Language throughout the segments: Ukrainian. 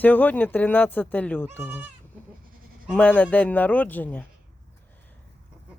Сьогодні 13 лютого. У мене день народження.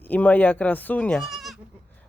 І моя красуня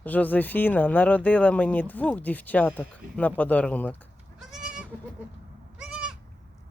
Жозефіна народила мені двох дівчаток на подарунок.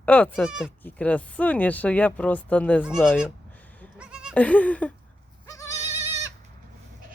Оце такі красуні, що я просто не знаю.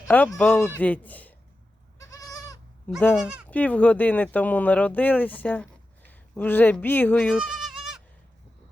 Обалдеть. Да, півгодини тому народилися, вже бігають,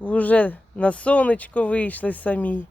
вже на сонечко вийшли самі.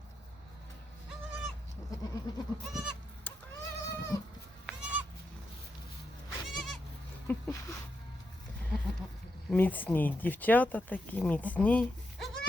Міцні дівчата такі, міцні,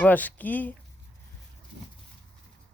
важкі.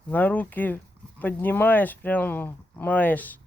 На руки піднімаєш, прям маєш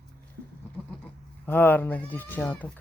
гарних дівчаток.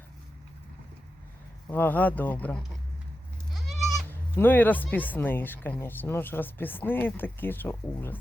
Вага добра. Ну і розписні ж, звісно. Ну ж розписні такі, що ужас.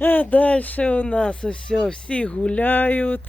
А далі у нас усе, всі гуляють,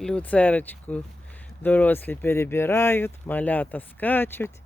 люцерочку дорослі перебирають, малята скачуть.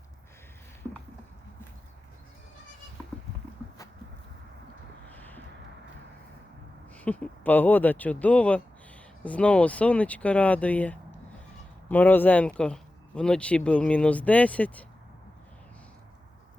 Погода чудова, Знову сонечко радує. Морозенко вночі був мінус 10.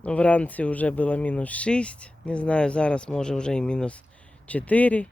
Вранці вже було мінус 6. Не знаю, зараз може вже і мінус 4.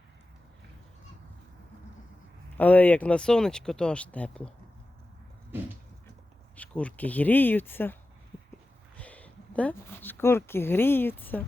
Але як на сонечко, то аж тепло. Шкурки гріються. Да? Шкурки гріються.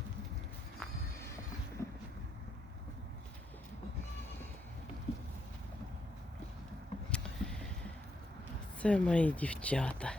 Це мої дівчата.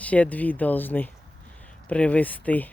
Ще дві должны привезти.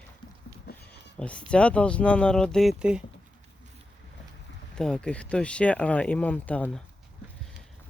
Ось ця должна народити. Так, і хто ще? А, і Монтана.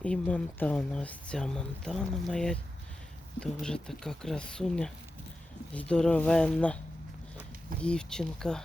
І Монтана. Ось ця Монтана моя. Теж така красуня. Здоровенна дівчинка.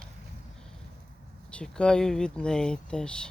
Чекаю від неї теж.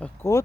А кот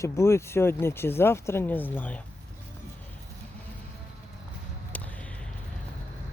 чи буде сьогодні, чи завтра, не знаю.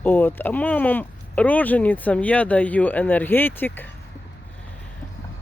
От, а мамам роженицям я даю енергетик.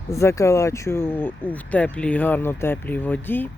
Закалачую у теплій, гарно теплій воді.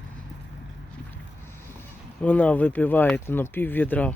Вона випиває ну, пів відра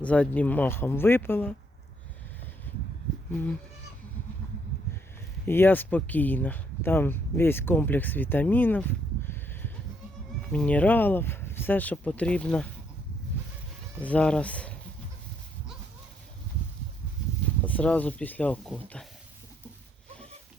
заднім махом випила. Я спокійна. Там весь комплекс вітамінів мінералів, все, що потрібно зараз зразу після окота.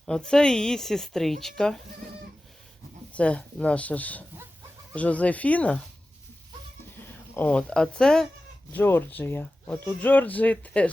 Оце її сестричка. Це наша ж Жозефіна. От, а це Джорджія. От у Джорджії теж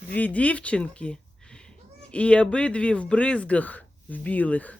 дві дівчинки і обидві в бризгах в білих.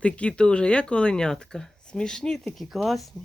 Такі теж, як оленятка. Смішні такі, класні.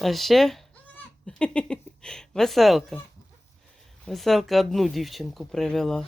А ще веселка. Веселка одну дівчинку привела.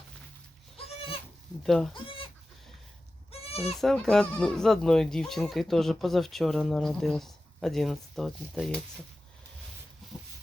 Да. Веселка одну, з одною дівчинкою теж позавчора народилась. 11-го, здається.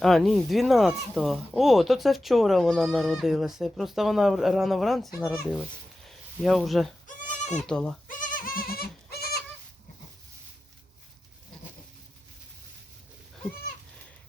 А, ні, 12-го. О, то це вчора вона народилася. Просто вона рано вранці народилась. Я вже спутала.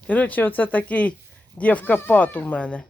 Коротше, оце такий дівкапат у мене.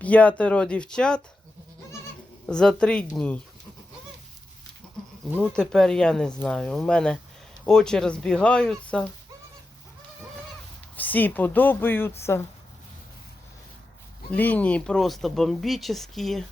П'ятеро дівчат за три дні. Ну, тепер я не знаю. У мене очі розбігаються. Всі подобаються. Лінії просто бомбічні.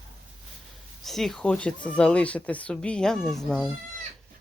Всіх хочеться залишити собі, я не знаю,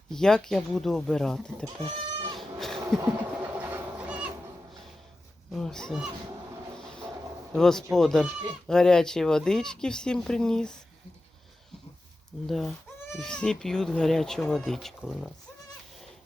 як я буду обирати тепер. Ось. Господар гарячої водички всім приніс. Да. І всі п'ють гарячу водичку у нас.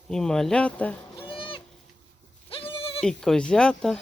І малята, і козята.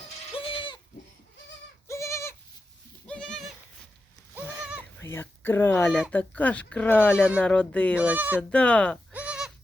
Моя краля, така ж краля народилася, да.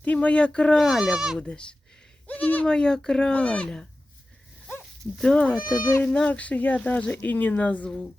Ти моя краля будеш. Ти моя краля. Да, тебе інакше я даже і не назву.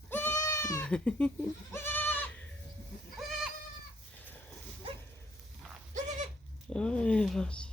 Ой, Вася.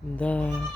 Да.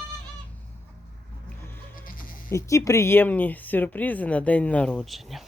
Які приємні сюрпризи на день народження.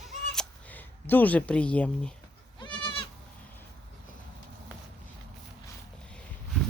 Дуже приємні.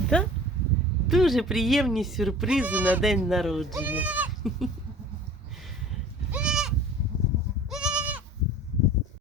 Да? Дуже приємні сюрпризи на день народження.